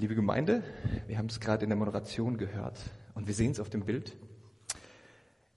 Liebe Gemeinde, wir haben es gerade in der Moderation gehört und wir sehen es auf dem Bild.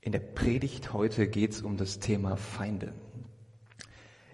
In der Predigt heute geht es um das Thema Feinde.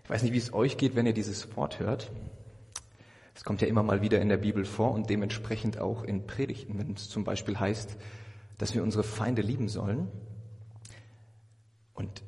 Ich weiß nicht, wie es euch geht, wenn ihr dieses Wort hört. Es kommt ja immer mal wieder in der Bibel vor und dementsprechend auch in Predigten, wenn es zum Beispiel heißt, dass wir unsere Feinde lieben sollen. Und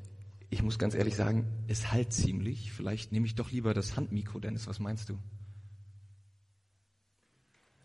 ich muss ganz ehrlich sagen, es halt ziemlich. Vielleicht nehme ich doch lieber das Handmikro, Dennis. Was meinst du?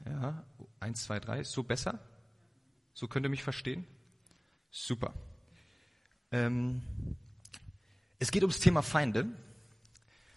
Ja, eins, zwei, drei. So besser? So könnt ihr mich verstehen? Super. Ähm, es geht ums Thema Feinde.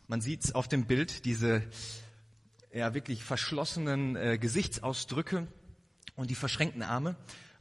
Man sieht es auf dem Bild, diese ja, wirklich verschlossenen äh, Gesichtsausdrücke und die verschränkten Arme.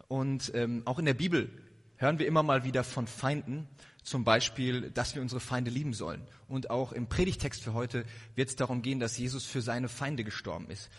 Und ähm, auch in der Bibel hören wir immer mal wieder von Feinden, zum Beispiel, dass wir unsere Feinde lieben sollen. Und auch im Predigtext für heute wird es darum gehen, dass Jesus für seine Feinde gestorben ist.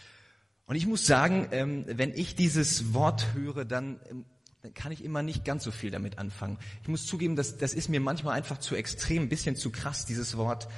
Und ich muss sagen, ähm, wenn ich dieses Wort höre, dann ähm, kann ich immer nicht ganz so viel damit anfangen. Ich muss zugeben, das, das ist mir manchmal einfach zu extrem, ein bisschen zu krass, dieses Wort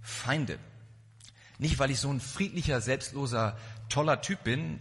Feinde. Nicht, weil ich so ein friedlicher, selbstloser, toller Typ bin,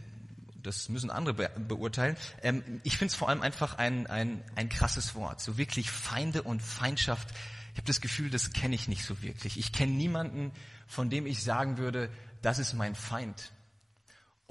das müssen andere be beurteilen. Ähm, ich finde es vor allem einfach ein, ein, ein krasses Wort. So wirklich Feinde und Feindschaft. Ich habe das Gefühl, das kenne ich nicht so wirklich. Ich kenne niemanden, von dem ich sagen würde, das ist mein Feind.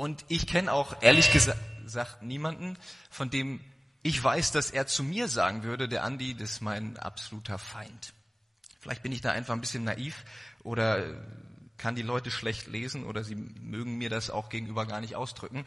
Und ich kenne auch ehrlich gesagt niemanden, von dem ich weiß, dass er zu mir sagen würde, der Andi, das ist mein absoluter Feind. Vielleicht bin ich da einfach ein bisschen naiv oder kann die Leute schlecht lesen oder sie mögen mir das auch gegenüber gar nicht ausdrücken.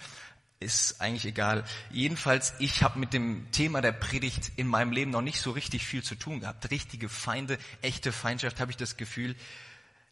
Ist eigentlich egal. Jedenfalls, ich habe mit dem Thema der Predigt in meinem Leben noch nicht so richtig viel zu tun gehabt. Richtige Feinde, echte Feindschaft, habe ich das Gefühl,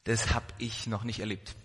das habe ich noch nicht erlebt.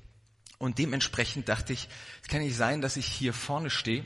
Und dementsprechend dachte ich, es kann nicht sein, dass ich hier vorne stehe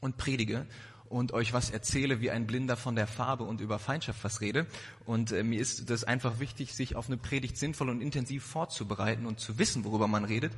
und predige und euch was erzähle wie ein Blinder von der Farbe und über Feindschaft was rede. Und äh, mir ist das einfach wichtig, sich auf eine Predigt sinnvoll und intensiv vorzubereiten und zu wissen, worüber man redet.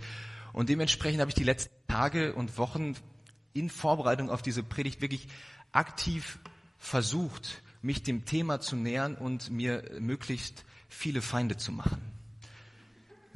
Und dementsprechend habe ich die letzten Tage und Wochen in Vorbereitung auf diese Predigt wirklich aktiv versucht, mich dem Thema zu nähern und mir möglichst viele Feinde zu machen.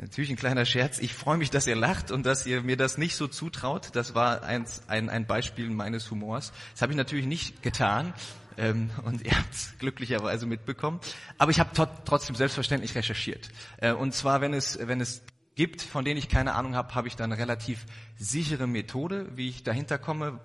Natürlich ein kleiner Scherz. Ich freue mich, dass ihr lacht und dass ihr mir das nicht so zutraut. Das war ein, ein, ein Beispiel meines Humors. Das habe ich natürlich nicht getan ähm, und ihr habt es glücklicherweise mitbekommen. Aber ich habe trotzdem selbstverständlich recherchiert. Äh, und zwar, wenn es, wenn es gibt, von denen ich keine Ahnung habe, habe ich da eine relativ sichere Methode, wie ich dahinter komme,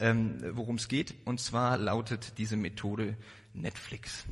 ähm, worum es geht. Und zwar lautet diese Methode Netflix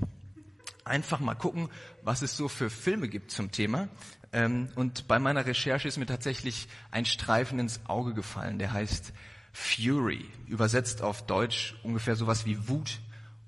einfach mal gucken, was es so für Filme gibt zum Thema. Ähm, und bei meiner Recherche ist mir tatsächlich ein Streifen ins Auge gefallen, der heißt Fury, übersetzt auf Deutsch ungefähr sowas wie Wut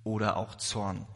oder auch Zorn.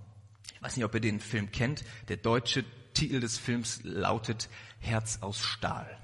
Ich weiß nicht, ob ihr den Film kennt. Der deutsche Titel des Films lautet Herz aus Stahl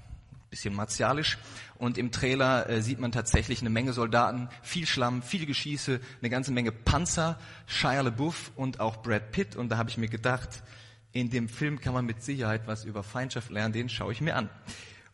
bisschen martialisch. Und im Trailer äh, sieht man tatsächlich eine Menge Soldaten, viel Schlamm, viel Geschieße, eine ganze Menge Panzer, Shia LaBeouf und auch Brad Pitt. Und da habe ich mir gedacht, in dem Film kann man mit Sicherheit was über Feindschaft lernen, den schaue ich mir an.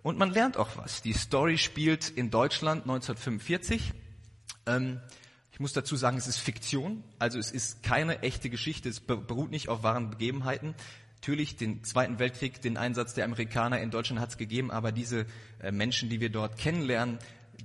Und man lernt auch was. Die Story spielt in Deutschland 1945. Ähm, ich muss dazu sagen, es ist Fiktion, also es ist keine echte Geschichte, es beruht nicht auf wahren Begebenheiten. Natürlich den Zweiten Weltkrieg, den Einsatz der Amerikaner in Deutschland hat es gegeben, aber diese äh, Menschen, die wir dort kennenlernen,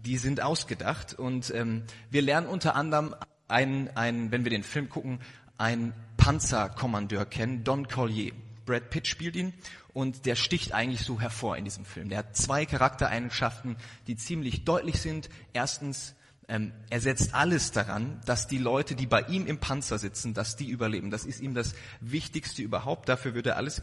die sind ausgedacht. Und ähm, wir lernen unter anderem einen, einen, wenn wir den Film gucken, einen Panzerkommandeur kennen, Don Collier. Brad Pitt spielt ihn und der sticht eigentlich so hervor in diesem Film. Der hat zwei Charaktereigenschaften, die ziemlich deutlich sind. Erstens ähm, er setzt alles daran, dass die Leute, die bei ihm im Panzer sitzen, dass die überleben. Das ist ihm das Wichtigste überhaupt. Dafür würde er alles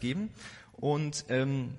geben. Und, ähm,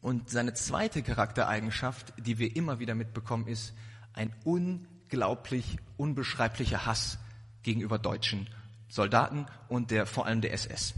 und seine zweite Charaktereigenschaft, die wir immer wieder mitbekommen, ist ein unglaublich unbeschreiblicher Hass gegenüber deutschen Soldaten und der, vor allem der SS.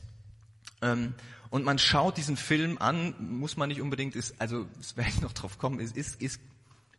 Ähm, und man schaut diesen Film an, muss man nicht unbedingt, ist, also, das werde ich noch drauf kommen, ist, ist, ist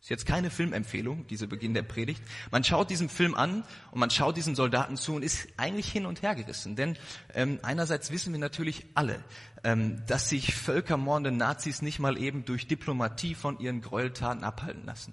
ist jetzt keine Filmempfehlung, diese Beginn der Predigt. Man schaut diesen Film an und man schaut diesen Soldaten zu und ist eigentlich hin und her gerissen. Denn ähm, einerseits wissen wir natürlich alle, ähm, dass sich völkermordende Nazis nicht mal eben durch Diplomatie von ihren Gräueltaten abhalten lassen.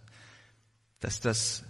Dass das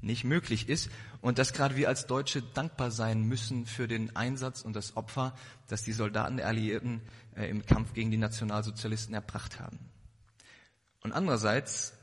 nicht möglich ist und dass gerade wir als Deutsche dankbar sein müssen für den Einsatz und das Opfer, das die Soldaten der Alliierten äh, im Kampf gegen die Nationalsozialisten erbracht haben. Und andererseits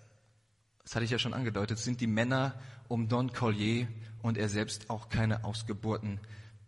das hatte ich ja schon angedeutet, sind die Männer um Don Collier und er selbst auch keine Ausgeburten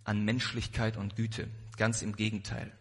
an Menschlichkeit und Güte. Ganz im Gegenteil.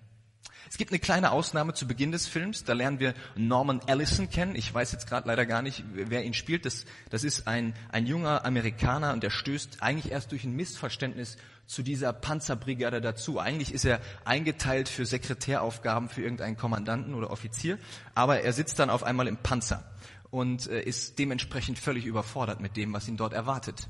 Es gibt eine kleine Ausnahme zu Beginn des Films. Da lernen wir Norman Ellison kennen. Ich weiß jetzt gerade leider gar nicht, wer ihn spielt. Das, das ist ein, ein junger Amerikaner und der stößt eigentlich erst durch ein Missverständnis zu dieser Panzerbrigade dazu. Eigentlich ist er eingeteilt für Sekretäraufgaben für irgendeinen Kommandanten oder Offizier, aber er sitzt dann auf einmal im Panzer und äh, ist dementsprechend völlig überfordert mit dem, was ihn dort erwartet.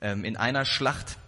Ähm, in einer Schlacht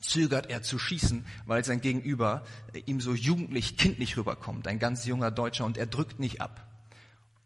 zögert er zu schießen, weil sein Gegenüber äh, ihm so jugendlich, kindlich rüberkommt, ein ganz junger Deutscher, und er drückt nicht ab.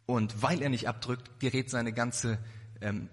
Und weil er nicht abdrückt, gerät seine ganze ähm,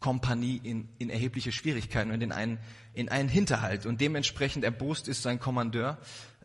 Kompanie in, in erhebliche Schwierigkeiten und in einen, in einen Hinterhalt. Und dementsprechend erbost ist sein Kommandeur,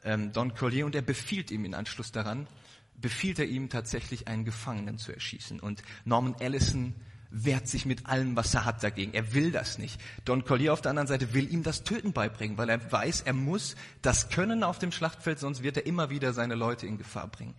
ähm, Don Collier, und er befiehlt ihm in Anschluss daran, befiehlt er ihm tatsächlich einen Gefangenen zu erschießen. Und Norman Ellison wehrt sich mit allem, was er hat dagegen. Er will das nicht. Don Collier auf der anderen Seite will ihm das Töten beibringen, weil er weiß, er muss das können auf dem Schlachtfeld, sonst wird er immer wieder seine Leute in Gefahr bringen.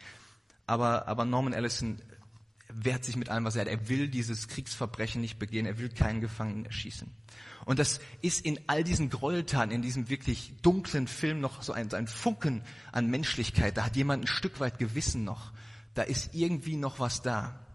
Aber, aber Norman Ellison wehrt sich mit allem, was er hat. Er will dieses Kriegsverbrechen nicht begehen. Er will keinen Gefangenen erschießen. Und das ist in all diesen Gräueltaten, in diesem wirklich dunklen Film noch so ein, ein Funken an Menschlichkeit. Da hat jemand ein Stück weit Gewissen noch. Da ist irgendwie noch was da.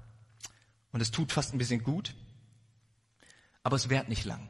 Und es tut fast ein bisschen gut. Aber es währt nicht lang.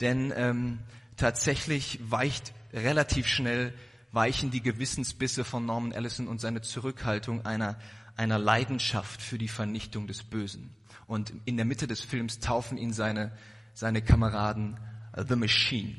Denn ähm, tatsächlich weicht relativ schnell weichen die Gewissensbisse von Norman Ellison und seine Zurückhaltung einer einer Leidenschaft für die Vernichtung des Bösen. Und in der Mitte des Films taufen ihn seine, seine Kameraden uh, The Machine.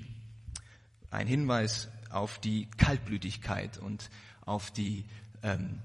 Ein Hinweis auf die Kaltblütigkeit und auf die, ähm,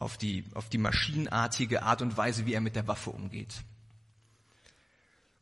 auf die, auf die maschinenartige Art und Weise, wie er mit der Waffe umgeht.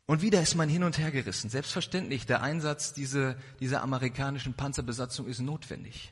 Und wieder ist man hin und her gerissen. Selbstverständlich, der Einsatz dieser, dieser amerikanischen Panzerbesatzung ist notwendig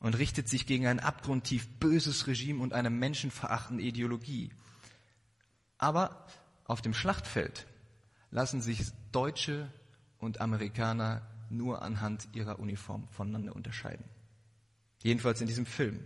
und richtet sich gegen ein abgrundtief böses Regime und eine menschenverachtende Ideologie. Aber auf dem Schlachtfeld lassen sich Deutsche und Amerikaner nur anhand ihrer Uniform voneinander unterscheiden. Jedenfalls in diesem Film.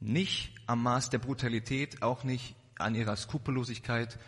Nicht am Maß der Brutalität, auch nicht an ihrer Skrupellosigkeit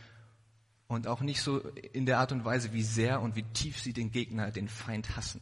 und auch nicht so in der Art und Weise, wie sehr und wie tief sie den Gegner, den Feind hassen.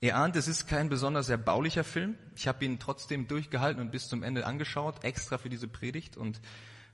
Ihr ahnt, es ist kein besonders erbaulicher Film. Ich habe ihn trotzdem durchgehalten und bis zum Ende angeschaut, extra für diese Predigt und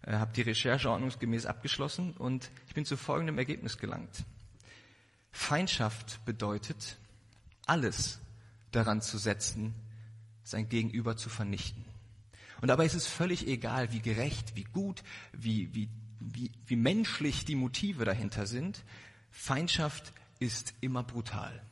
äh, habe die Recherche ordnungsgemäß abgeschlossen und ich bin zu folgendem Ergebnis gelangt. Feindschaft bedeutet, alles daran zu setzen, sein Gegenüber zu vernichten. Und dabei ist es völlig egal, wie gerecht, wie gut, wie, wie, wie, wie menschlich die Motive dahinter sind. Feindschaft ist immer brutal.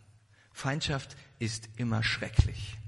Feindschaft ist immer schrecklich.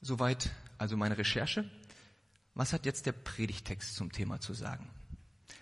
Soweit also meine Recherche. Was hat jetzt der Predigtext zum Thema zu sagen?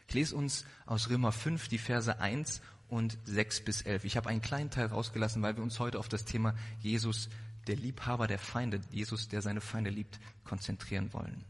Ich lese uns aus Römer 5 die Verse 1 und 6 bis 11. Ich habe einen kleinen Teil rausgelassen, weil wir uns heute auf das Thema Jesus, der Liebhaber der Feinde, Jesus, der seine Feinde liebt, konzentrieren wollen.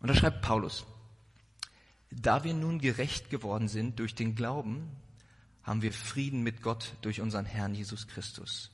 Und da schreibt Paulus, da wir nun gerecht geworden sind durch den Glauben, haben wir Frieden mit Gott durch unseren Herrn Jesus Christus.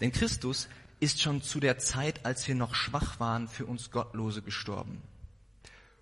Denn Christus ist schon zu der Zeit, als wir noch schwach waren, für uns Gottlose gestorben.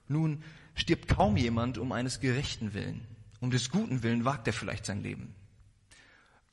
Nun stirbt kaum jemand um eines gerechten Willen. Um des guten Willen wagt er vielleicht sein Leben.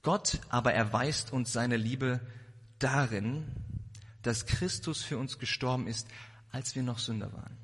Gott aber erweist uns seine Liebe darin, dass Christus für uns gestorben ist, als wir noch Sünder waren.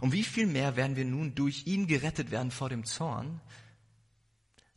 Und wie viel mehr werden wir nun durch ihn gerettet werden vor dem Zorn,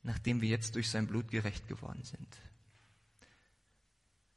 nachdem wir jetzt durch sein Blut gerecht geworden sind.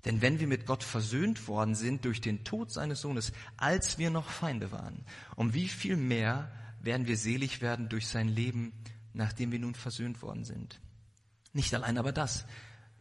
Denn wenn wir mit Gott versöhnt worden sind durch den Tod seines Sohnes, als wir noch Feinde waren, um wie viel mehr werden wir selig werden durch sein Leben, nachdem wir nun versöhnt worden sind. Nicht allein aber das,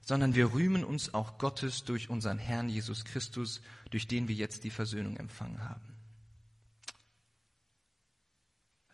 sondern wir rühmen uns auch Gottes durch unseren Herrn Jesus Christus, durch den wir jetzt die Versöhnung empfangen haben.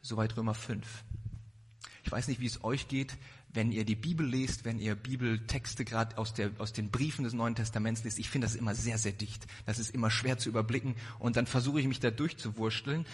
Soweit Römer 5. Ich weiß nicht, wie es euch geht wenn ihr die Bibel lest, wenn ihr Bibeltexte gerade aus, aus den Briefen des Neuen Testaments lest, ich finde das immer sehr, sehr dicht. Das ist immer schwer zu überblicken und dann versuche ich mich da durchzuwursteln.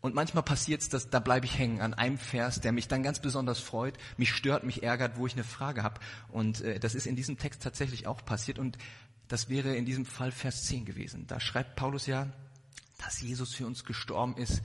Und manchmal passiert es, dass da bleibe ich hängen an einem Vers, der mich dann ganz besonders freut, mich stört, mich ärgert, wo ich eine Frage habe. Und äh, das ist in diesem Text tatsächlich auch passiert. Und das wäre in diesem Fall Vers 10 gewesen. Da schreibt Paulus ja, dass Jesus für uns gestorben ist,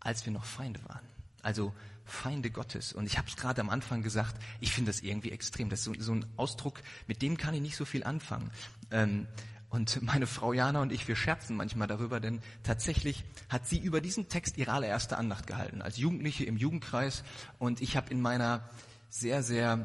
als wir noch Feinde waren. Also Feinde Gottes. Und ich habe es gerade am Anfang gesagt, ich finde das irgendwie extrem. Das ist so, so, ein Ausdruck, mit dem kann ich nicht so viel anfangen. Ähm, und meine Frau Jana und ich, wir scherzen manchmal darüber, denn tatsächlich hat sie über diesen Text ihre allererste Andacht gehalten, als Jugendliche im Jugendkreis. Und ich habe in meiner sehr, sehr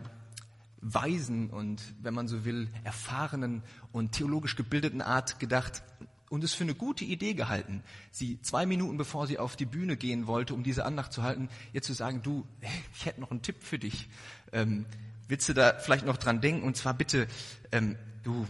weisen und, wenn man so will, erfahrenen und theologisch gebildeten Art gedacht, und es für eine gute Idee gehalten, sie zwei Minuten bevor sie auf die Bühne gehen wollte, um diese Andacht zu halten, ihr zu sagen, du, ich hätte noch einen Tipp für dich. Ähm, willst du da vielleicht noch dran denken? Und zwar bitte, ähm, du,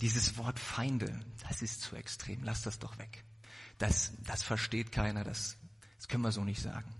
dieses Wort Feinde, das ist zu extrem. Lass das doch weg. Das, das versteht keiner. Das, das können wir so nicht sagen.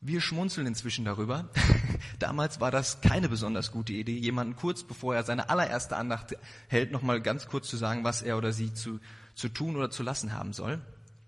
Wir schmunzeln inzwischen darüber. Damals war das keine besonders gute Idee, jemanden kurz bevor er seine allererste Andacht hält, nochmal ganz kurz zu sagen, was er oder sie zu, zu tun oder zu lassen haben soll.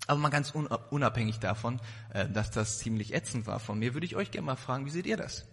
Aber mal ganz unabhängig davon, äh, dass das ziemlich ätzend war von mir, würde ich euch gerne mal fragen, wie seht ihr das?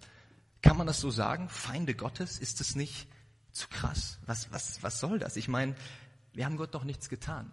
Kann man das so sagen? Feinde Gottes? Ist es nicht zu krass? Was, was, was soll das? Ich meine, wir haben Gott doch nichts getan.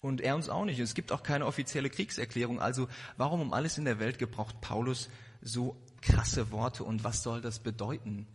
Und er uns auch nicht. Es gibt auch keine offizielle Kriegserklärung. Also warum um alles in der Welt gebraucht Paulus so krasse Worte und was soll das bedeuten,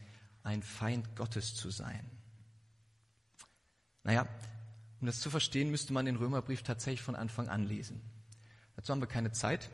ein Feind Gottes zu sein? Naja, um das zu verstehen, müsste man den Römerbrief tatsächlich von Anfang an lesen. Dazu haben wir keine Zeit,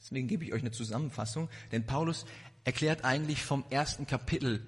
deswegen gebe ich euch eine Zusammenfassung, denn Paulus erklärt eigentlich vom ersten Kapitel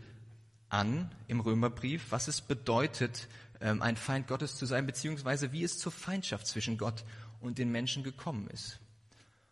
an im Römerbrief, was es bedeutet, ähm, ein Feind Gottes zu sein, beziehungsweise wie es zur Feindschaft zwischen Gott und den Menschen gekommen ist.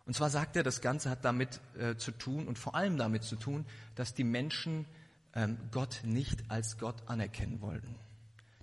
Und zwar sagt er, das Ganze hat damit äh, zu tun und vor allem damit zu tun, dass die Menschen ähm, Gott nicht als Gott anerkennen wollten.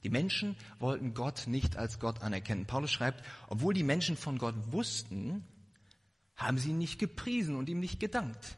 Die Menschen wollten Gott nicht als Gott anerkennen. Paulus schreibt, obwohl die Menschen von Gott wussten, haben sie ihn nicht gepriesen und ihm nicht gedankt.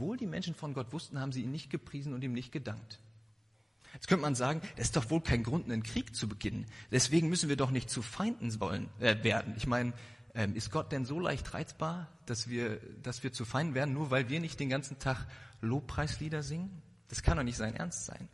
Obwohl die Menschen von Gott wussten, haben sie ihn nicht gepriesen und ihm nicht gedankt. Jetzt könnte man sagen, das ist doch wohl kein Grund, einen Krieg zu beginnen. Deswegen müssen wir doch nicht zu Feinden wollen, äh, werden. Ich meine, ähm, ist Gott denn so leicht reizbar, dass wir, dass wir zu Feinden werden, nur weil wir nicht den ganzen Tag Lobpreislieder singen? Das kann doch nicht sein Ernst sein.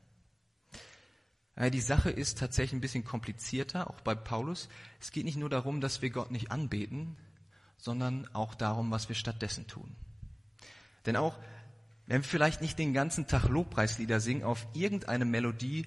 Äh, die Sache ist tatsächlich ein bisschen komplizierter, auch bei Paulus. Es geht nicht nur darum, dass wir Gott nicht anbeten, sondern auch darum, was wir stattdessen tun. Denn auch wenn wir vielleicht nicht den ganzen Tag Lobpreislieder singen, auf irgendeine Melodie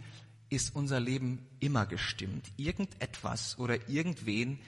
ist unser Leben immer gestimmt. Irgendetwas oder irgendwen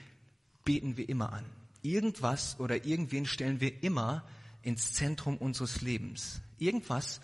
beten wir immer an. Irgendwas oder irgendwen stellen wir immer ins Zentrum unseres Lebens. Irgendwas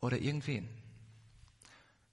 oder irgendwen.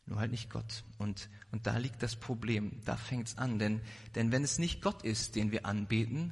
Nur halt nicht Gott. Und, und da liegt das Problem. Da fängt's an. Denn, denn wenn es nicht Gott ist, den wir anbeten,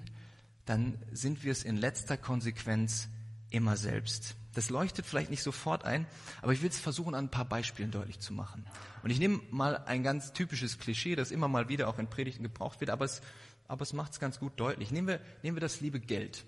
dann sind wir es in letzter Konsequenz immer selbst. Das leuchtet vielleicht nicht sofort ein, aber ich will es versuchen, an ein paar Beispielen deutlich zu machen. Und ich nehme mal ein ganz typisches Klischee, das immer mal wieder auch in Predigten gebraucht wird, aber es, aber es macht es ganz gut deutlich. Nehmen wir, nehmen wir das liebe Geld.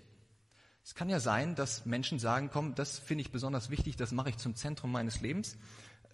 Es kann ja sein, dass Menschen sagen, komm, das finde ich besonders wichtig, das mache ich zum Zentrum meines Lebens.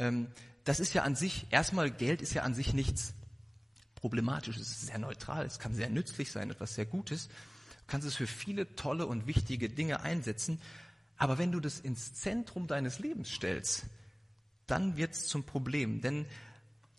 Ähm, das ist ja an sich, erstmal Geld ist ja an sich nichts Problematisches, es ist sehr neutral, es kann sehr nützlich sein, etwas sehr Gutes. Du kannst es für viele tolle und wichtige Dinge einsetzen, aber wenn du das ins Zentrum deines Lebens stellst, dann wird es zum Problem. Denn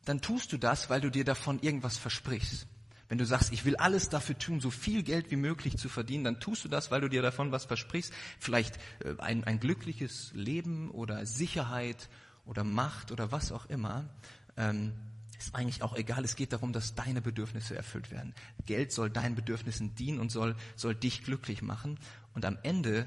dann tust du das, weil du dir davon irgendwas versprichst. Wenn du sagst, ich will alles dafür tun, so viel Geld wie möglich zu verdienen, dann tust du das, weil du dir davon was versprichst. Vielleicht äh, ein, ein glückliches Leben oder Sicherheit oder Macht oder was auch immer. Ähm, ist eigentlich auch egal. Es geht darum, dass deine Bedürfnisse erfüllt werden. Geld soll deinen Bedürfnissen dienen und soll, soll dich glücklich machen. Und am Ende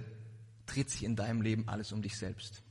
dreht sich in deinem Leben alles um dich selbst.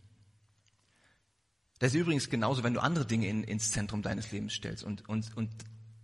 Das ist übrigens genauso, wenn du andere Dinge in, ins Zentrum deines Lebens stellst und, und, und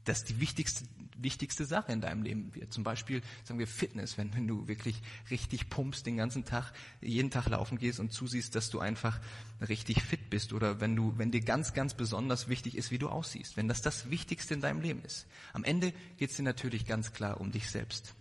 das die wichtigste, wichtigste Sache in deinem Leben wird. Zum Beispiel, sagen wir, Fitness, wenn, wenn du wirklich richtig pumpst den ganzen Tag, jeden Tag laufen gehst und zusiehst, dass du einfach richtig fit bist oder wenn du, wenn dir ganz, ganz besonders wichtig ist, wie du aussiehst, wenn das das Wichtigste in deinem Leben ist. Am Ende geht es dir natürlich ganz klar um dich selbst.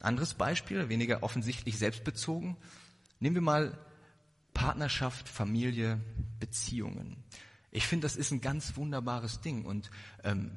Ein anderes Beispiel, weniger offensichtlich selbstbezogen, Nehmen wir mal Partnerschaft, Familie, Beziehungen. Ich finde, das ist ein ganz wunderbares Ding und ähm,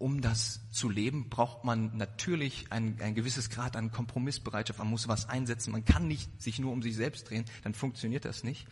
um das zu leben, braucht man natürlich ein, ein gewisses Grad an Kompromissbereitschaft. Man muss was einsetzen. Man kann nicht sich nur um sich selbst drehen, dann funktioniert das nicht.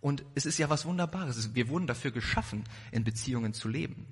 Und es ist ja was Wunderbares. Wir wurden dafür geschaffen, in Beziehungen zu leben.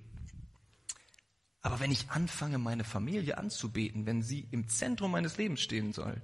Aber wenn ich anfange, meine Familie anzubeten, wenn sie im Zentrum meines Lebens stehen soll,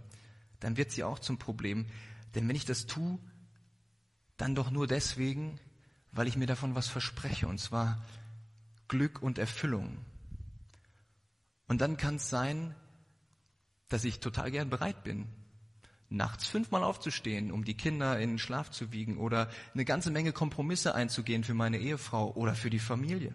dann wird sie auch zum Problem. Denn wenn ich das tue, dann doch nur deswegen, weil ich mir davon was verspreche, und zwar Glück und Erfüllung. Und dann kann es sein, dass ich total gern bereit bin, nachts fünfmal aufzustehen, um die Kinder in den Schlaf zu wiegen oder eine ganze Menge Kompromisse einzugehen für meine Ehefrau oder für die Familie.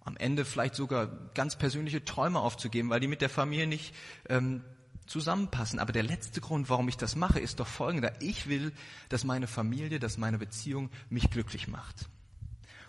Am Ende vielleicht sogar ganz persönliche Träume aufzugeben, weil die mit der Familie nicht ähm, zusammenpassen. Aber der letzte Grund, warum ich das mache, ist doch folgender. Ich will, dass meine Familie, dass meine Beziehung mich glücklich macht.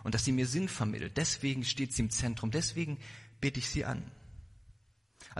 Und dass sie mir Sinn vermittelt. Deswegen steht sie im Zentrum. Deswegen bete ich sie an.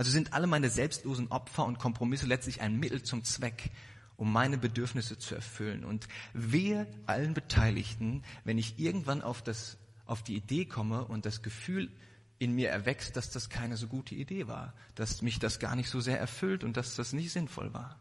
Also sind alle meine selbstlosen Opfer und Kompromisse letztlich ein Mittel zum Zweck, um meine Bedürfnisse zu erfüllen. Und wehe allen Beteiligten, wenn ich irgendwann auf, das, auf die Idee komme und das Gefühl in mir erwächst, dass das keine so gute Idee war, dass mich das gar nicht so sehr erfüllt und dass das nicht sinnvoll war.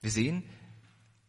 Wir sehen,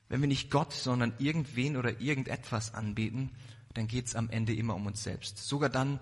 wenn wir nicht Gott, sondern irgendwen oder irgendetwas anbeten, dann geht es am Ende immer um uns selbst. Sogar dann,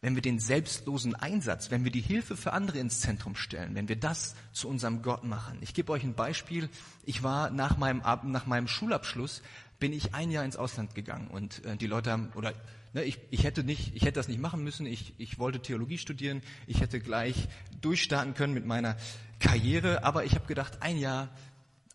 wenn wir den selbstlosen Einsatz, wenn wir die Hilfe für andere ins Zentrum stellen, wenn wir das zu unserem Gott machen. Ich gebe euch ein Beispiel. Ich war nach meinem, nach meinem Schulabschluss, bin ich ein Jahr ins Ausland gegangen und äh, die Leute haben, oder ne, ich, ich hätte nicht, ich hätte das nicht machen müssen. Ich, ich wollte Theologie studieren. Ich hätte gleich durchstarten können mit meiner Karriere. Aber ich habe gedacht, ein Jahr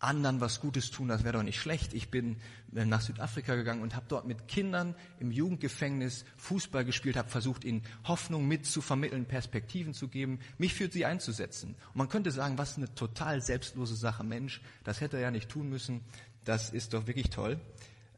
anderen was Gutes tun, das wäre doch nicht schlecht. Ich bin äh, nach Südafrika gegangen und habe dort mit Kindern im Jugendgefängnis Fußball gespielt, habe versucht, ihnen Hoffnung mitzuvermitteln, Perspektiven zu geben, mich für sie einzusetzen. Und man könnte sagen, was eine total selbstlose Sache, Mensch, das hätte er ja nicht tun müssen, das ist doch wirklich toll.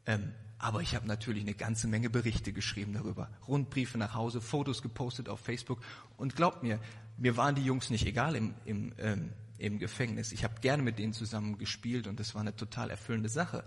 Ähm, aber ich habe natürlich eine ganze Menge Berichte geschrieben darüber, Rundbriefe nach Hause, Fotos gepostet auf Facebook und glaubt mir, mir waren die Jungs nicht egal im, im ähm, im Gefängnis. Ich habe gerne mit denen zusammen gespielt und das war eine total erfüllende Sache.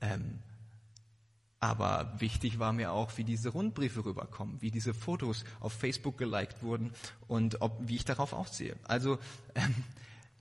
Ähm, aber wichtig war mir auch, wie diese Rundbriefe rüberkommen, wie diese Fotos auf Facebook geliked wurden und ob, wie ich darauf aufsehe. Also ähm,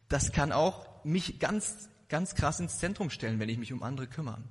das kann auch mich ganz, ganz krass ins Zentrum stellen, wenn ich mich um andere kümmere.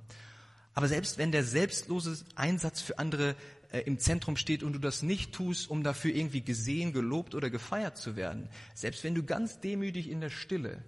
Aber selbst wenn der selbstlose Einsatz für andere äh, im Zentrum steht und du das nicht tust, um dafür irgendwie gesehen, gelobt oder gefeiert zu werden, selbst wenn du ganz demütig in der Stille,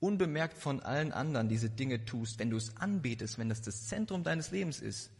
unbemerkt von allen anderen diese Dinge tust, wenn du es anbetest, wenn das das Zentrum deines Lebens ist,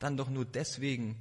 dann doch nur deswegen,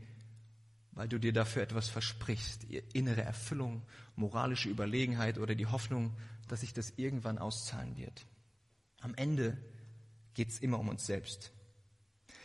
weil du dir dafür etwas versprichst, innere Erfüllung, moralische Überlegenheit oder die Hoffnung, dass sich das irgendwann auszahlen wird. Am Ende geht es immer um uns selbst.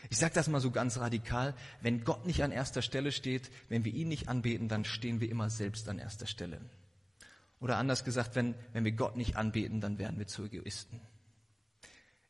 Ich sage das mal so ganz radikal, wenn Gott nicht an erster Stelle steht, wenn wir ihn nicht anbeten, dann stehen wir immer selbst an erster Stelle. Oder anders gesagt, wenn, wenn wir Gott nicht anbeten, dann werden wir zu Egoisten.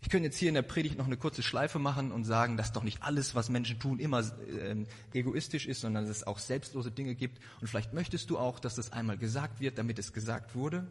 Ich könnte jetzt hier in der Predigt noch eine kurze Schleife machen und sagen, dass doch nicht alles, was Menschen tun, immer äh, egoistisch ist, sondern dass es auch selbstlose Dinge gibt. Und vielleicht möchtest du auch, dass das einmal gesagt wird, damit es gesagt wurde.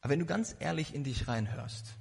Aber wenn du ganz ehrlich in dich reinhörst,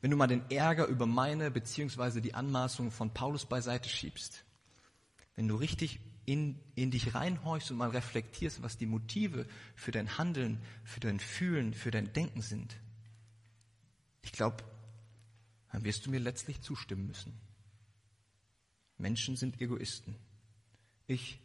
wenn du mal den Ärger über meine beziehungsweise die Anmaßung von Paulus beiseite schiebst, wenn du richtig in, in dich reinhorchst und mal reflektierst, was die Motive für dein Handeln, für dein Fühlen, für dein Denken sind, ich glaube, dann wirst du mir letztlich zustimmen müssen. Menschen sind Egoisten. Ich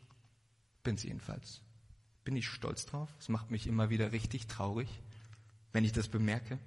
bin sie jedenfalls. Bin ich stolz drauf? Es macht mich immer wieder richtig traurig, wenn ich das bemerke.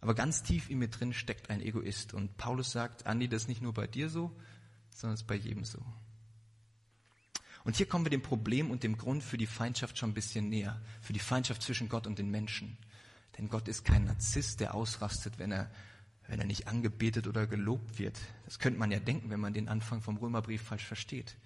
Aber ganz tief in mir drin steckt ein Egoist. Und Paulus sagt, Andi, das ist nicht nur bei dir so, sondern es ist bei jedem so. Und hier kommen wir dem Problem und dem Grund für die Feindschaft schon ein bisschen näher. Für die Feindschaft zwischen Gott und den Menschen. Denn Gott ist kein Narzisst, der ausrastet, wenn er, wenn er nicht angebetet oder gelobt wird. Das könnte man ja denken, wenn man den Anfang vom Römerbrief falsch versteht.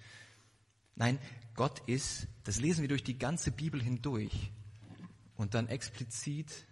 Nein, Gott ist, das lesen wir durch die ganze Bibel hindurch. Und dann explizit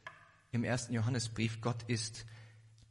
im ersten Johannesbrief, Gott ist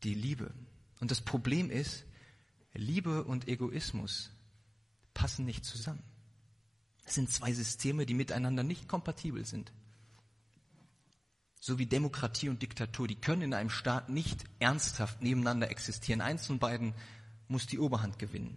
die Liebe. Und das Problem ist, Liebe und Egoismus passen nicht zusammen. Es sind zwei Systeme, die miteinander nicht kompatibel sind. So wie Demokratie und Diktatur, die können in einem Staat nicht ernsthaft nebeneinander existieren. Eins von beiden muss die Oberhand gewinnen.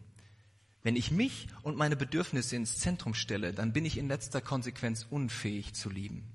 Wenn ich mich und meine Bedürfnisse ins Zentrum stelle, dann bin ich in letzter Konsequenz unfähig zu lieben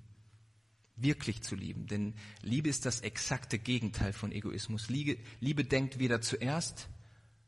wirklich zu lieben. Denn Liebe ist das exakte Gegenteil von Egoismus. Liebe, Liebe denkt weder zuerst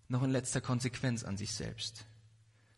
noch in letzter Konsequenz an sich selbst,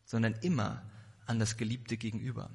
sondern immer an das geliebte Gegenüber.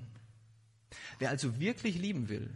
Wer also wirklich lieben will,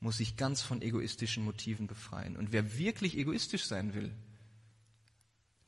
muss sich ganz von egoistischen Motiven befreien. Und wer wirklich egoistisch sein will,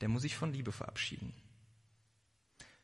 der muss sich von Liebe verabschieden.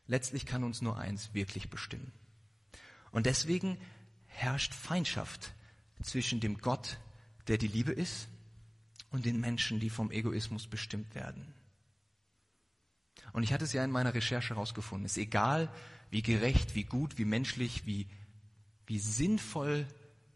Letztlich kann uns nur eins wirklich bestimmen. Und deswegen herrscht Feindschaft zwischen dem Gott, der die Liebe ist, und den Menschen, die vom Egoismus bestimmt werden. Und ich hatte es ja in meiner Recherche herausgefunden. Es ist egal, wie gerecht, wie gut, wie menschlich, wie, wie sinnvoll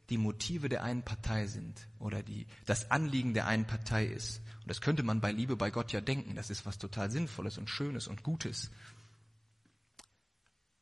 die Motive der einen Partei sind oder die, das Anliegen der einen Partei ist. Und das könnte man bei Liebe bei Gott ja denken. Das ist was total Sinnvolles und Schönes und Gutes.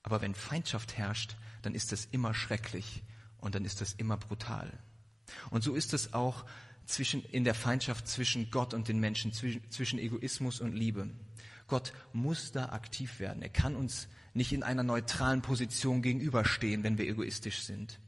Aber wenn Feindschaft herrscht, dann ist das immer schrecklich und dann ist das immer brutal. Und so ist es auch zwischen, in der Feindschaft zwischen Gott und den Menschen, zwischen, zwischen Egoismus und Liebe. Gott muss da aktiv werden. Er kann uns nicht in einer neutralen Position gegenüberstehen, wenn wir egoistisch sind.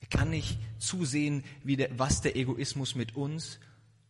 Er kann nicht zusehen, wie der, was der Egoismus mit uns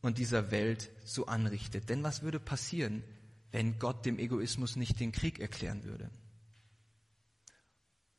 und dieser Welt so anrichtet. Denn was würde passieren, wenn Gott dem Egoismus nicht den Krieg erklären würde?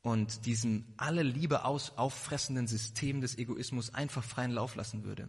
Und diesem alle Liebe aus, auffressenden System des Egoismus einfach freien Lauf lassen würde.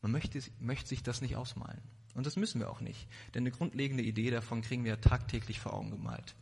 Man möchte, möchte sich das nicht ausmalen. Und das müssen wir auch nicht. Denn eine grundlegende Idee davon kriegen wir tagtäglich vor Augen gemalt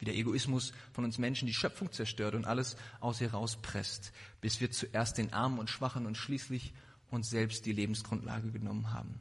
wie der Egoismus von uns Menschen die Schöpfung zerstört und alles aus ihr rauspresst, bis wir zuerst den Armen und Schwachen und schließlich uns selbst die Lebensgrundlage genommen haben.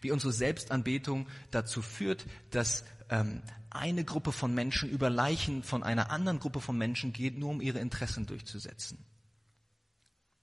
Wie unsere Selbstanbetung dazu führt, dass ähm, eine Gruppe von Menschen über Leichen von einer anderen Gruppe von Menschen geht, nur um ihre Interessen durchzusetzen.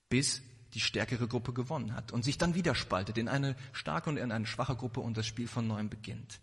Bis die stärkere Gruppe gewonnen hat und sich dann wieder spaltet in eine starke und in eine schwache Gruppe und das Spiel von neuem beginnt.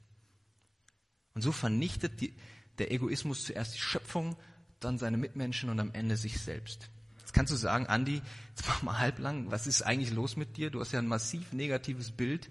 Und so vernichtet die, der Egoismus zuerst die Schöpfung, dann seine Mitmenschen und am Ende sich selbst. Jetzt kannst du sagen, Andi, jetzt mach mal halblang, was ist eigentlich los mit dir? Du hast ja ein massiv negatives Bild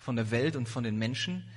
von der Welt und von den Menschen.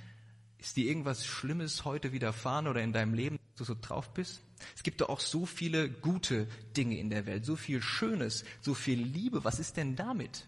Ist dir irgendwas Schlimmes heute widerfahren oder in deinem Leben, dass du so drauf bist? Es gibt doch auch so viele gute Dinge in der Welt, so viel Schönes, so viel Liebe. Was ist denn damit?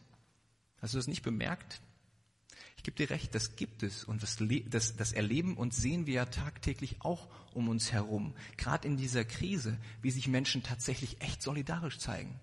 Hast du das nicht bemerkt? gebe dir recht, das gibt es und das, das, das erleben und sehen wir ja tagtäglich auch um uns herum. Gerade in dieser Krise, wie sich Menschen tatsächlich echt solidarisch zeigen.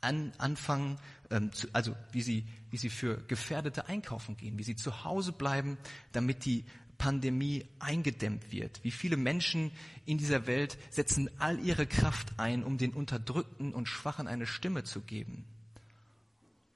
An, anfangen, ähm, zu, also wie sie, wie sie für Gefährdete einkaufen gehen, wie sie zu Hause bleiben, damit die Pandemie eingedämmt wird. Wie viele Menschen in dieser Welt setzen all ihre Kraft ein, um den Unterdrückten und Schwachen eine Stimme zu geben.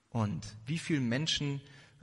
Und wie viele Menschen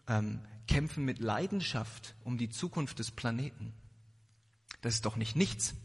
ähm, kämpfen mit Leidenschaft um die Zukunft des Planeten. Das ist doch nicht nichts.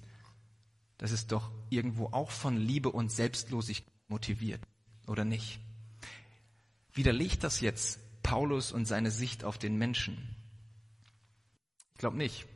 Das ist doch irgendwo auch von Liebe und Selbstlosigkeit motiviert, oder nicht? Widerlegt das jetzt Paulus und seine Sicht auf den Menschen? Ich glaube nicht.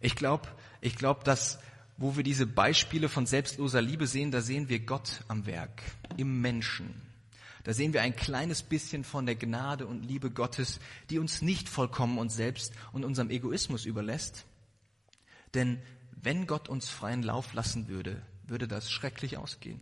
Ich glaube, ich glaube, dass wo wir diese Beispiele von selbstloser Liebe sehen, da sehen wir Gott am Werk, im Menschen. Da sehen wir ein kleines bisschen von der Gnade und Liebe Gottes, die uns nicht vollkommen uns selbst und unserem Egoismus überlässt. Denn wenn Gott uns freien Lauf lassen würde, würde das schrecklich ausgehen.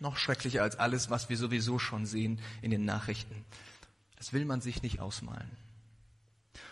Noch schrecklicher als alles, was wir sowieso schon sehen in den Nachrichten. Das will man sich nicht ausmalen.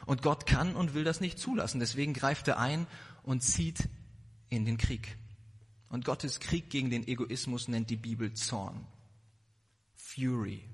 Und Gott kann und will das nicht zulassen. Deswegen greift er ein und zieht in den Krieg. Und Gottes Krieg gegen den Egoismus nennt die Bibel Zorn. Fury.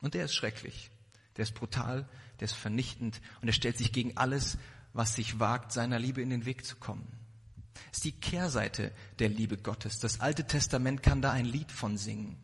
Und der ist schrecklich. Der ist brutal, der ist vernichtend und er stellt sich gegen alles, was sich wagt, seiner Liebe in den Weg zu kommen. Das ist die Kehrseite der Liebe Gottes. Das Alte Testament kann da ein Lied von singen.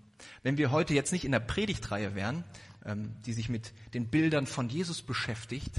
Wenn wir heute jetzt nicht in der Predigtreihe wären, ähm, die sich mit den Bildern von Jesus beschäftigt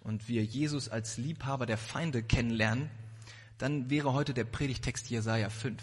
und wir Jesus als Liebhaber der Feinde kennenlernen, dann wäre heute der Predigtext Jesaja 5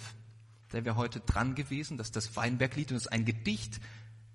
der wäre heute dran gewesen, dass das Weinberglied und das ist ein Gedicht,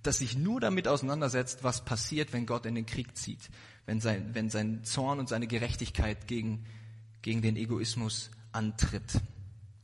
das sich nur damit auseinandersetzt, was passiert, wenn Gott in den Krieg zieht, wenn sein, wenn sein Zorn und seine Gerechtigkeit gegen, gegen den Egoismus antritt.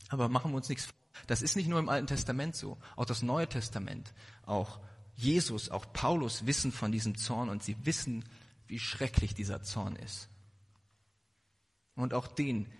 Aber machen wir uns nichts vor. Das ist nicht nur im Alten Testament so. Auch das Neue Testament, auch Jesus, auch Paulus wissen von diesem Zorn und sie wissen, wie schrecklich dieser Zorn ist. Und auch den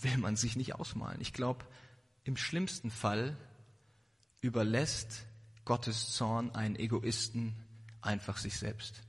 will man sich nicht ausmalen. Ich glaube, im schlimmsten Fall überlässt Gottes Zorn einen Egoisten einfach sich selbst.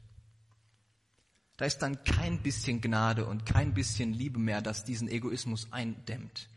Da ist dann kein bisschen Gnade und kein bisschen Liebe mehr, das diesen Egoismus eindämmt.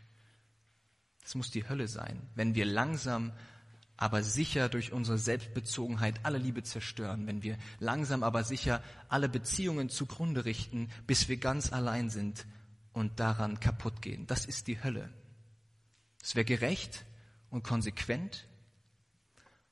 Das muss die Hölle sein, wenn wir langsam aber sicher durch unsere Selbstbezogenheit alle Liebe zerstören, wenn wir langsam aber sicher alle Beziehungen zugrunde richten, bis wir ganz allein sind und daran kaputt gehen. Das ist die Hölle. Es wäre gerecht und konsequent.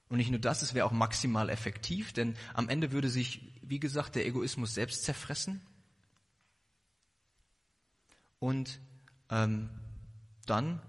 Und nicht nur das, es wäre auch maximal effektiv, denn am Ende würde sich, wie gesagt, der Egoismus selbst zerfressen. Und ähm, dann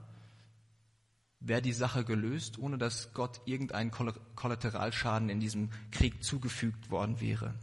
wäre die Sache gelöst, ohne dass Gott irgendeinen Kollateralschaden in diesem Krieg zugefügt worden wäre.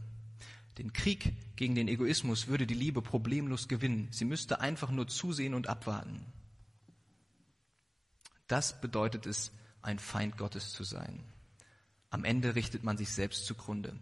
Den Krieg gegen den Egoismus würde die Liebe problemlos gewinnen. Sie müsste einfach nur zusehen und abwarten. Das bedeutet es, ein Feind Gottes zu sein. Am Ende richtet man sich selbst zugrunde.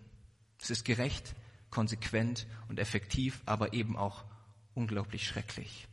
Es ist gerecht, konsequent und effektiv, aber eben auch unglaublich schrecklich.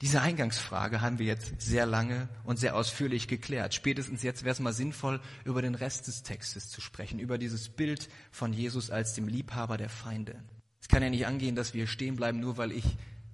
Diese Eingangsfrage haben wir jetzt sehr lange und sehr ausführlich geklärt. Spätestens jetzt wäre es mal sinnvoll, über den Rest des Textes zu sprechen, über dieses Bild von Jesus als dem Liebhaber der Feinde. Es kann ja nicht angehen, dass wir stehen bleiben, nur weil ich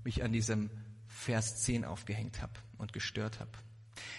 mich an diesem Vers 10 aufgehängt habe und gestört habe.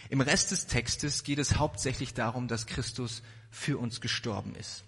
Im Rest des Textes geht es hauptsächlich darum, dass Christus für uns gestorben ist.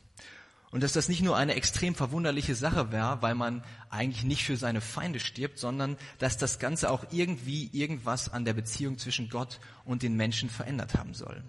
Und dass das nicht nur eine extrem verwunderliche Sache wäre, weil man eigentlich nicht für seine Feinde stirbt, sondern dass das Ganze auch irgendwie irgendwas an der Beziehung zwischen Gott und den Menschen verändert haben soll.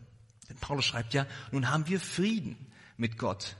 Denn Paulus schreibt ja, nun haben wir Frieden mit Gott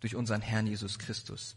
durch unseren Herrn Jesus Christus.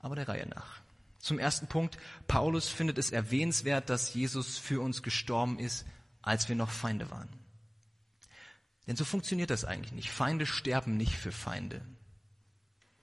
Aber der Reihe nach. Zum ersten Punkt, Paulus findet es erwähnenswert, dass Jesus für uns gestorben ist, als wir noch Feinde waren. Denn so funktioniert das eigentlich nicht. Feinde sterben nicht für Feinde.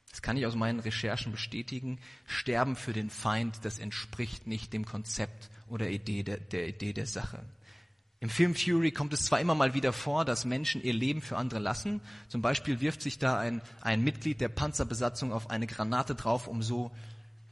Das kann ich aus meinen Recherchen bestätigen. Sterben für den Feind, das entspricht nicht dem Konzept oder Idee der, der Idee der Sache. Im Film Fury kommt es zwar immer mal wieder vor, dass Menschen ihr Leben für andere lassen. Zum Beispiel wirft sich da ein, ein Mitglied der Panzerbesatzung auf eine Granate drauf, um so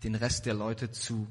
den Rest der Leute zu,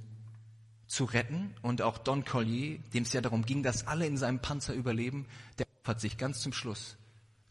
zu retten. Und auch Don Collier, dem es ja darum ging, dass alle in seinem Panzer überleben, der opfert sich ganz zum Schluss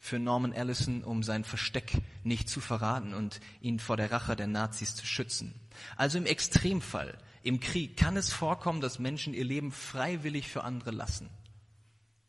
für Norman Allison, um sein Versteck nicht zu verraten und ihn vor der Rache der Nazis zu schützen. Also im Extremfall, im Krieg, kann es vorkommen, dass Menschen ihr Leben freiwillig für andere lassen.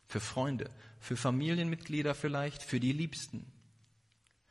Für Freunde, für Familienmitglieder vielleicht, für die Liebsten.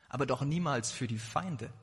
Aber doch niemals für die Feinde.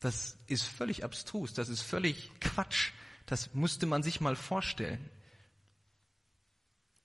Das ist völlig abstrus, das ist völlig Quatsch. Das musste man sich mal vorstellen.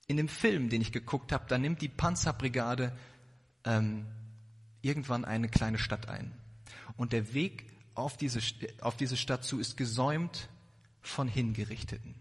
In dem Film, den ich geguckt habe, da nimmt die Panzerbrigade ähm, irgendwann eine kleine Stadt ein. Und der Weg auf diese, auf diese Stadt zu ist gesäumt von Hingerichteten.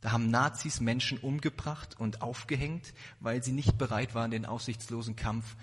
Da haben Nazis Menschen umgebracht und aufgehängt, weil sie nicht bereit waren, den aussichtslosen Kampf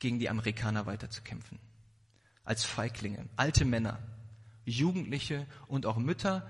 gegen die Amerikaner weiterzukämpfen. Als Feiglinge, alte Männer, Jugendliche und auch Mütter,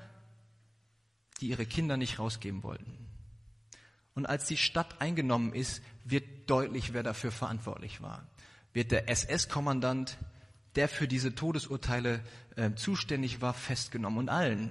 die ihre Kinder nicht rausgeben wollten. Und als die Stadt eingenommen ist, wird deutlich, wer dafür verantwortlich war. Wird der SS-Kommandant, der für diese Todesurteile äh, zuständig war, festgenommen. Und allen,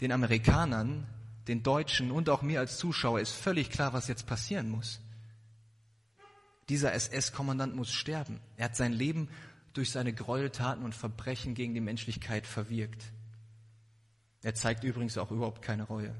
den Amerikanern, den Deutschen und auch mir als Zuschauer ist völlig klar, was jetzt passieren muss. Dieser SS-Kommandant muss sterben. Er hat sein Leben durch seine Gräueltaten und Verbrechen gegen die Menschlichkeit verwirkt. Er zeigt übrigens auch überhaupt keine Reue.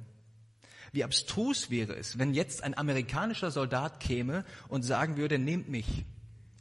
Wie abstrus wäre es, wenn jetzt ein amerikanischer Soldat käme und sagen würde, nehmt mich,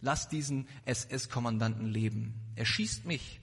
lasst diesen SS-Kommandanten leben. Er schießt mich.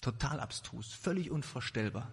Total abstrus, völlig unvorstellbar.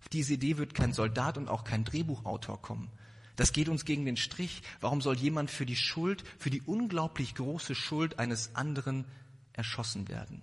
Auf diese Idee wird kein Soldat und auch kein Drehbuchautor kommen. Das geht uns gegen den Strich. Warum soll jemand für die Schuld, für die unglaublich große Schuld eines anderen erschossen werden?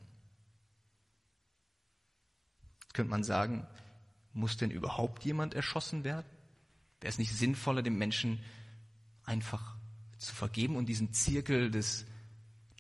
Jetzt könnte man sagen, muss denn überhaupt jemand erschossen werden? Wäre es nicht sinnvoller, dem Menschen einfach zu vergeben und diesen Zirkel des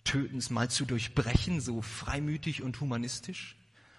Tötens mal zu durchbrechen, so freimütig und humanistisch?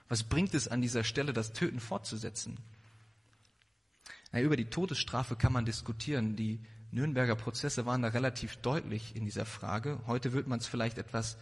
Was bringt es an dieser Stelle, das Töten fortzusetzen? Na, über die Todesstrafe kann man diskutieren. Die Nürnberger Prozesse waren da relativ deutlich in dieser Frage. Heute wird man es vielleicht etwas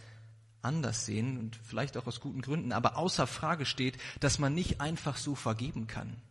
anders sehen und vielleicht auch aus guten Gründen. Aber außer Frage steht, dass man nicht einfach so vergeben kann.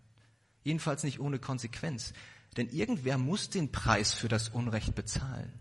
Jedenfalls nicht ohne Konsequenz. Denn irgendwer muss den Preis für das Unrecht bezahlen.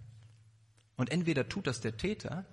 Und entweder tut das der Täter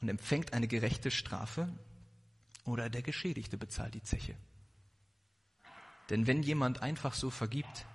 und empfängt eine gerechte Strafe oder der Geschädigte bezahlt die Zeche. Denn wenn jemand einfach so vergibt,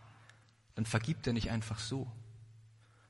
dann vergibt er nicht einfach so.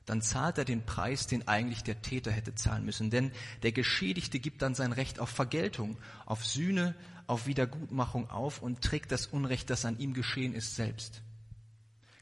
Dann zahlt er den Preis, den eigentlich der Täter hätte zahlen müssen. Denn der Geschädigte gibt dann sein Recht auf Vergeltung, auf Sühne, auf Wiedergutmachung auf und trägt das Unrecht, das an ihm geschehen ist, selbst.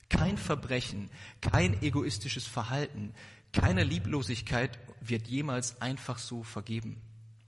Kein Verbrechen, kein egoistisches Verhalten, keine Lieblosigkeit wird jemals einfach so vergeben.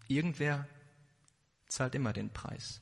Irgendwer zahlt immer den Preis.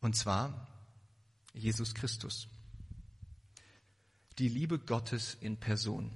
Und zwar Jesus Christus. Die Liebe Gottes in Person.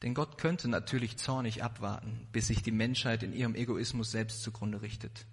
Denn Gott könnte natürlich zornig abwarten, bis sich die Menschheit in ihrem Egoismus selbst zugrunde richtet.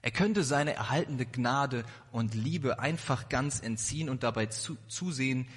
Er könnte seine erhaltene Gnade und Liebe einfach ganz entziehen und dabei zu, zusehen,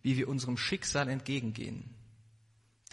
wie wir unserem Schicksal entgegengehen,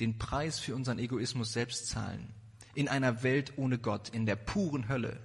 den Preis für unseren Egoismus selbst zahlen, in einer Welt ohne Gott, in der puren Hölle.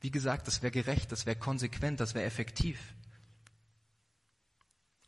Wie gesagt, das wäre gerecht, das wäre konsequent, das wäre effektiv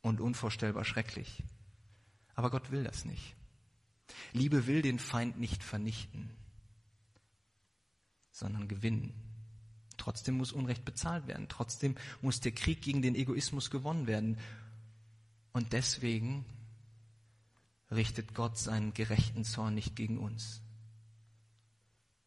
und unvorstellbar schrecklich. Aber Gott will das nicht. Liebe will den Feind nicht vernichten, sondern gewinnen. Trotzdem muss Unrecht bezahlt werden. Trotzdem muss der Krieg gegen den Egoismus gewonnen werden. Und deswegen richtet Gott seinen gerechten Zorn nicht gegen uns,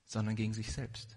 sondern gegen sich selbst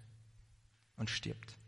und stirbt.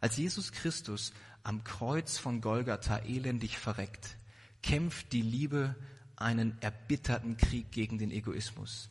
Als Jesus Christus am Kreuz von Golgatha elendig verreckt, kämpft die Liebe einen erbitterten Krieg gegen den Egoismus.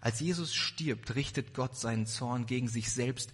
Als Jesus stirbt, richtet Gott seinen Zorn gegen sich selbst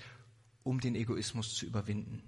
um den Egoismus zu überwinden.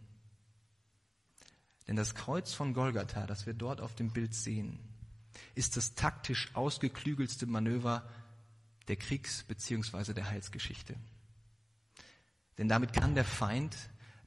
Denn das Kreuz von Golgatha, das wir dort auf dem Bild sehen, ist das taktisch ausgeklügelste Manöver der Kriegs- bzw. der Heilsgeschichte. Denn damit kann der Feind,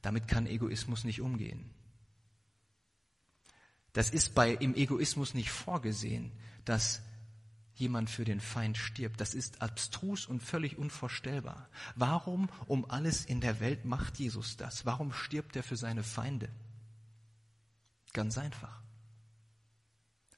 damit kann Egoismus nicht umgehen. Das ist bei, im Egoismus nicht vorgesehen, dass jemand für den Feind stirbt. Das ist abstrus und völlig unvorstellbar. Warum um alles in der Welt macht Jesus das? Warum stirbt er für seine Feinde? Ganz einfach.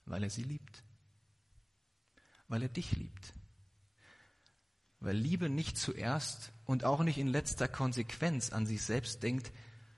Weil er sie liebt. Weil er dich liebt. Weil Liebe nicht zuerst und auch nicht in letzter Konsequenz an sich selbst denkt,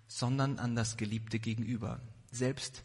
sondern an das geliebte Gegenüber, selbst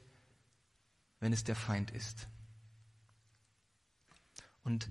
wenn es der Feind ist. Und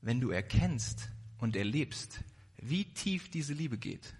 wenn du erkennst und erlebst, wie tief diese Liebe geht,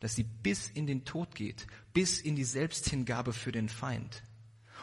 dass sie bis in den Tod geht, bis in die Selbsthingabe für den Feind.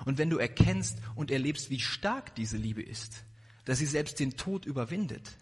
Und wenn du erkennst und erlebst, wie stark diese Liebe ist, dass sie selbst den Tod überwindet,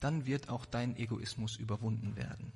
dann wird auch dein Egoismus überwunden werden.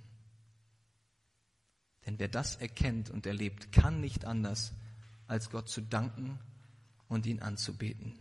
Denn wer das erkennt und erlebt, kann nicht anders, als Gott zu danken und ihn anzubeten.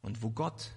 Und wo Gott,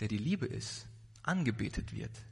der die Liebe ist, angebetet wird,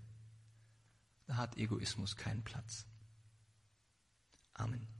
da hat Egoismus keinen Platz. Amen.